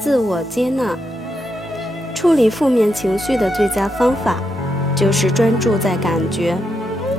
自我接纳。处理负面情绪的最佳方法，就是专注在感觉，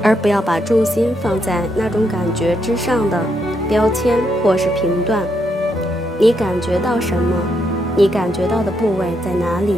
而不要把重心放在那种感觉之上的标签或是评断。你感觉到什么？你感觉到的部位在哪里？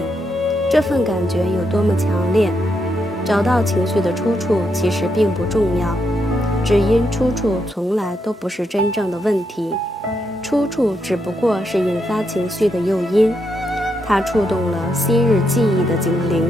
这份感觉有多么强烈？找到情绪的出处其实并不重要，只因出处从来都不是真正的问题，出处只不过是引发情绪的诱因，它触动了昔日记忆的警铃。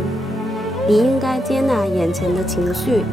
你应该接纳眼前的情绪，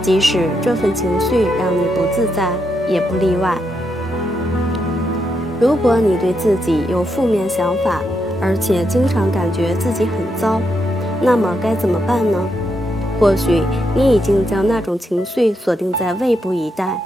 即使这份情绪让你不自在，也不例外。如果你对自己有负面想法，而且经常感觉自己很糟，那么该怎么办呢？或许你已经将那种情绪锁定在胃部一带，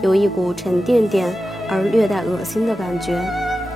有一股沉甸甸而略带恶心的感觉。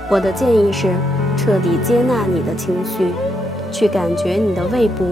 我的建议是，彻底接纳你的情绪，去感觉你的胃部，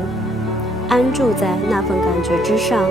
安住在那份感觉之上。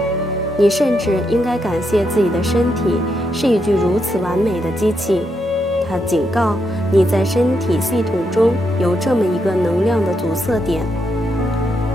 你甚至应该感谢自己的身体是一具如此完美的机器，它警告你在身体系统中有这么一个能量的阻塞点。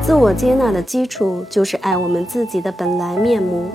自我接纳的基础就是爱我们自己的本来面目，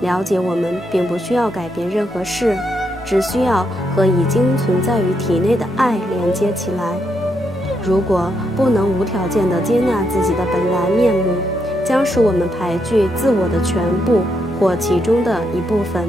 了解我们并不需要改变任何事，只需要和已经存在于体内的爱连接起来。如果不能无条件地接纳自己的本来面目，将使我们排拒自我的全部或其中的一部分。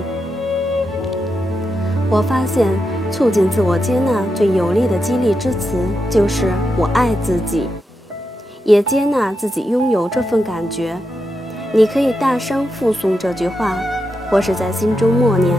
我发现，促进自我接纳最有力的激励之词就是“我爱自己”。也接纳自己拥有这份感觉，你可以大声复诵这句话，或是在心中默念，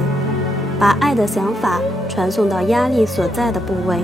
把爱的想法传送到压力所在的部位，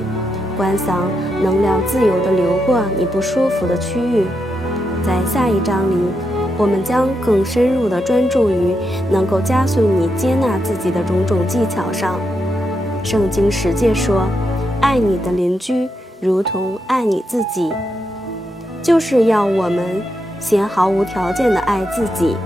观想能量自由地流过你不舒服的区域。在下一章里，我们将更深入地专注于能够加速你接纳自己的种种技巧上。圣经十诫说：“爱你的邻居，如同爱你自己。”就是要我们先毫无条件的爱自己。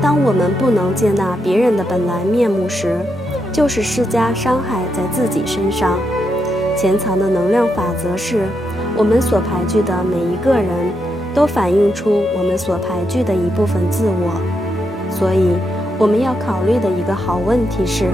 当我们不能接纳别人的本来面目时，就是施加伤害在自己身上。潜藏的能量法则是：我们所排拒的每一个人都反映出我们所排拒的一部分自我。所以，我们要考虑的一个好问题是：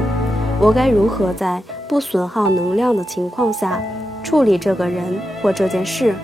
我该如何在不损耗能量的情况下处理这个人或这件事？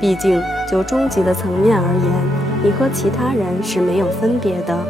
毕竟，就终极的层面而言，你和其他人是没有分别的。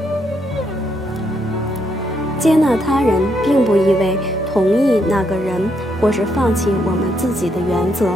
接纳他人，并不意味同意那个人，或是放弃我们自己的原则。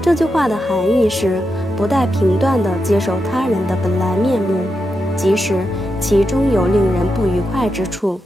这句话的含义是，不带评断地接受他人的本来面目，即使其中有令人不愉快之处。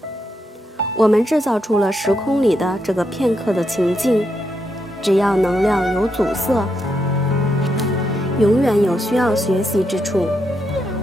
我们制造出了时空里的这个片刻的情境，只要能量有阻塞。永远有需要学习之处。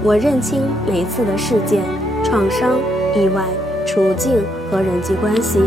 我认清每次的事件、创伤、意外、处境和人际关系，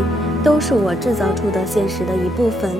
都是我制造出的现实的一部分。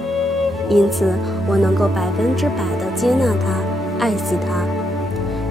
因此，我能够百分之百地接纳它、爱惜它。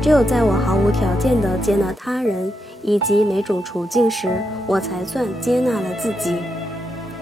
只有在我毫无条件地接纳他人以及每种处境时，我才算接纳了自己。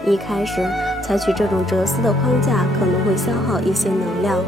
一开始采取这种哲思的框架，可能会消耗一些能量。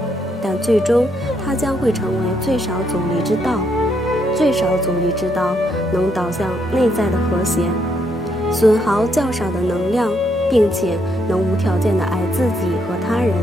但最终，它将会成为最少阻力之道。最少阻力之道能导向内在的和谐，损耗较少的能量，并且能无条件的爱自己和他人。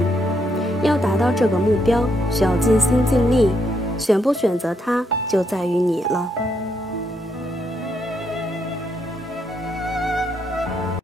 要达到这个目标，需要尽心尽力。选不选择它，就在于你了。